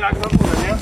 jak na górę, nie?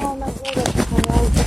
Na górę pomogę.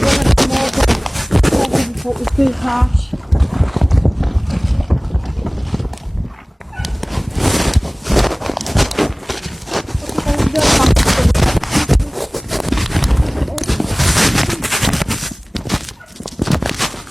Górę pomogę. Mogę to.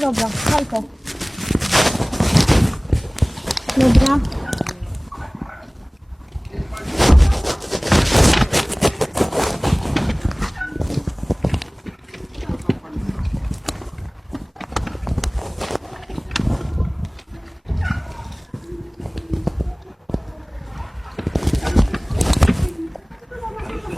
Dobra, fajko. Dobra.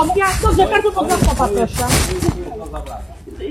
Domu? Dobrze, kartę pod laptopa proszę.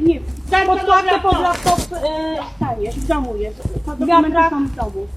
nie, daj pod Podkładkę pod laptop. y, Dajesz, w domu jest. Dokumenty są w domu.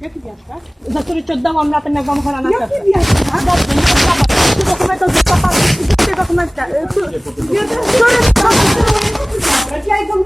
Jaki wiatrak? za który ci oddałam latem, jak wam chora na serce. Jaki wiatrak? Dobrze, nie oddawam. Trzy dokumenty z laptopa, trzy dokumenty.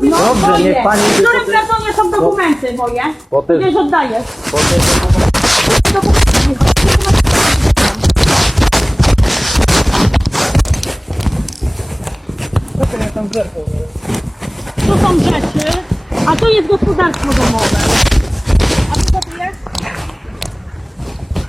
No, Dobrze, niech pani W którym kartonie są dokumenty moje? Potem- Gdzieś Tu są rzeczy, a to jest gospodarstwo domowe. A co to jest?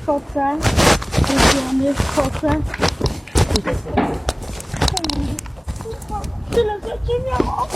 Koce, robiony, koce. Tyle rzeczy miałam.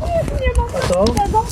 Nie, nie mam co? tego.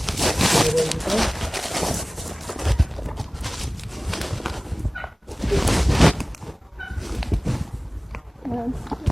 No, to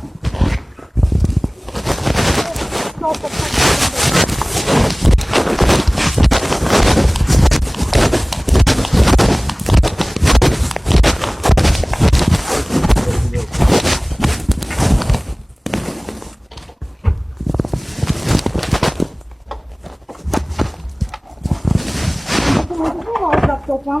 dokumentowa z laptopa.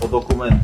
po dokumentu.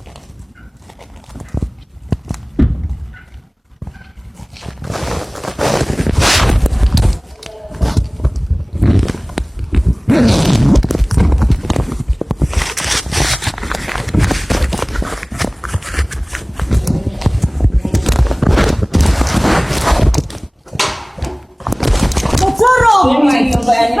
No co robisz?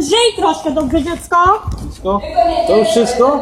Żyj troszkę, dobrze dziecko? Wszystko? To już wszystko?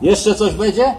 Jeszcze coś będzie?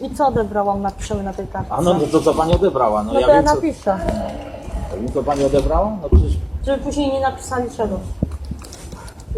I co odebrałam, napiszemy na tej kartce. A no to co pani odebrała? No No ja to ja wiem co. napiszę, To co pani odebrała? No przecież żeby później nie napisali czegoś.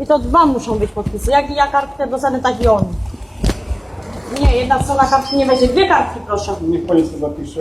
I to dwa muszą być podpisy. Jak ja kartkę dostanę, tak i oni. Nie, jedna strona kartki nie będzie. Dwie kartki proszę. Niech pani sobie zapisze.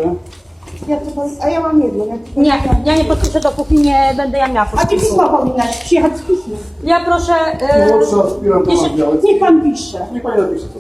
Ja to, a ja mam. Ja to, Nie, ja nie podpiszę, dopóki nie będę ja miała a ty podpisu. pisma powinnaś przyjechać z pismem. Ja proszę... y, Młodsza aspirant jeszcze- na białe. Niech pan pisze. Niech pani napisze to.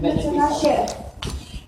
Mecenasie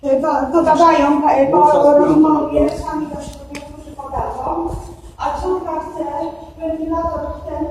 y, po- podawają e, po rozmowie, sami do siebie, którzy podadzą, a córka chce, wentylator ten,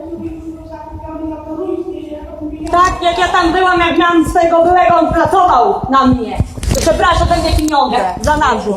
Tak, jak ja tam byłam, jak miałam swojego byłego, on pracował na mnie. Przepraszam, ode mnie pieniądze za nadzór.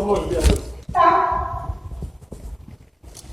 tak.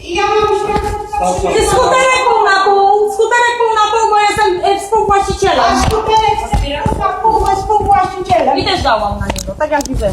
I ja mam świadectwo, Ty skuterek pół na pół, skuterek pół na pół, bo jestem y, współwłaścicielem. a skuterek na pół współwłaścicielem. I też dałam na niego, tak jak i wy.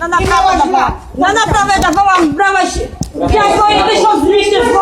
Na naprawę. Na naprawę dawałam, brałaś, wziąłeś moje 1200 zł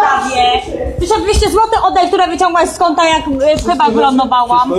prawie. 1200 zł oddaj, które wyciągłaś z konta, jak y, w chyba wylądowałam.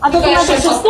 A dokumenty wszystkie?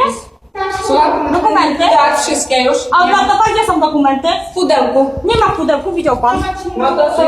Dokumenty? Tak, wszystkie już. A w laptopach gdzie są dokumenty? W pudełku. Nie ma w pudełku, widział pan. No to są...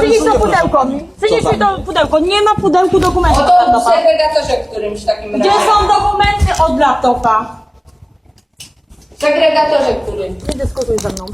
Przynieś to pudełko. Przynieś mi to pudełko. Nie ma w pudełku dokumentów od Oto w laptopa. segregatorze którymś takim Gdzie razie. są dokumenty od laptopa? W segregatorze którym. Nie dyskutuj ze mną.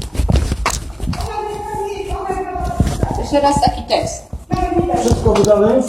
Jeszcze raz taki tekst. Wszystko wydane już?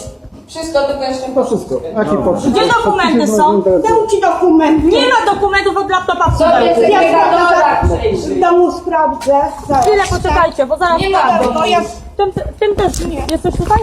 Wszystko tylko jeszcze To wszystko. Jaki podpis? Gdzie dokumenty są? Dam ci dokumenty. Nie ma dokumentów od laptopa w Sobie pudełku. segregatora W domu sprawdzę. Zaraz. Chwilę poczekajcie, bo zaraz Nie ma ja Tym, tym też nie. Jesteś tutaj?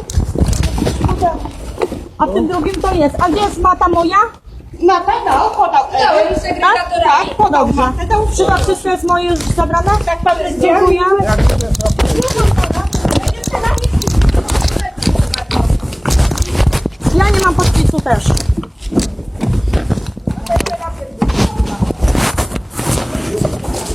A w tym drugim to jest. A gdzie jest mata moja? Mata dał, podał. Dałem Tak? segregatora. Tak, podał matę. Przyda wszystko jest moje już zabrane? Tak, pan Dziękuję.